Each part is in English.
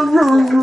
I love you.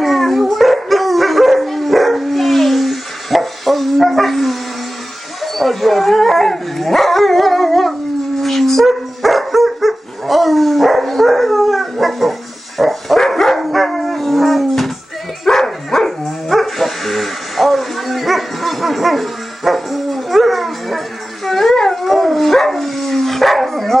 Get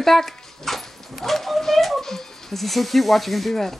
it back. This is so cute watching him do that. Can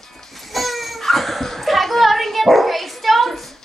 I go out and get the gravestones?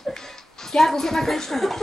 Yeah, go get my gravestone.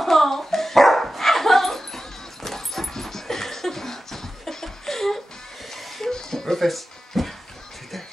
Rufus. Sit there.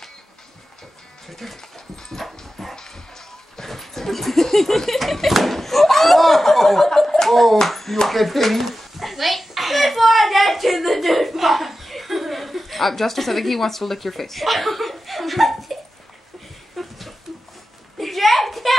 Sit there. oh, oh, you okay, baby? Wait. Before I get to the dude box. Uh, Justice, I think he wants to lick your face. Jen,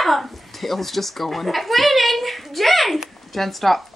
down. Tail's just going. I'm waiting. Jen. Jen, stop.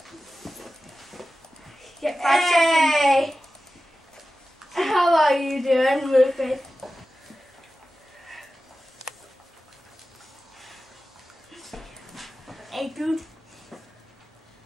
Get five hey. How are you doing, Rufus? Hey, dude.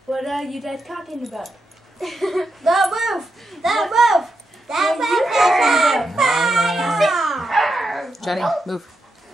What are you guys talking about? The roof! The roof! The roof is on fire! Jenny, move.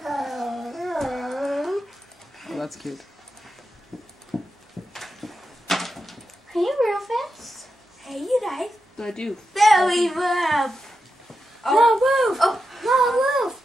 Oh, that's cute. Hey, Rufus. Hey, you guys. I do. There we move. Oh. The wolf. Oh. The wolf.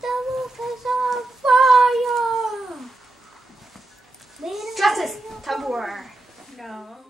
The wolf is on fire! Justice! Tupperware. No.